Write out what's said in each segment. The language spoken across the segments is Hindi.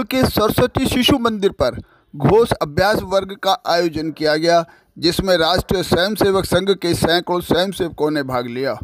हापुड़ के सरस्वती शिशु मंदिर पर घोष अभ्यास वर्ग का आयोजन किया गया, जिसमें राष्ट्रीय स्वयंसेवक संघ के सैकड़ों स्वयंसेवकों ने भाग लिया।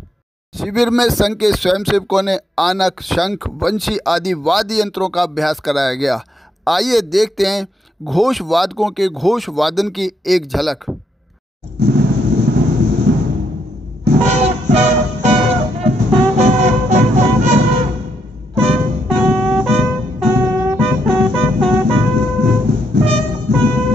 शिविर में संघ के स्वयंसेवकों ने आनक, शंख, वंशी आदि वाद्य यंत्रों का अभ्यास कराया गया। आइए देखते हैं घोष वादकों के घोष वादन की एक झलक।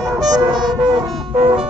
Música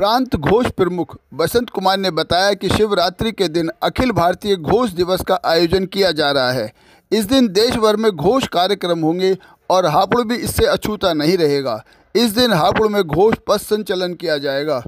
प्रांत घोष प्रमुख बसंत कुमार ने बताया कि शिवरात्रि के दिन अखिल भारतीय घोष दिवस का आयोजन किया जा रहा है इस दिन देश भर में घोष कार्यक्रम होंगे और हापुड़ भी इससे अछूता नहीं रहेगा इस दिन हापुड़ में घोष पथ संचलन किया जाएगा.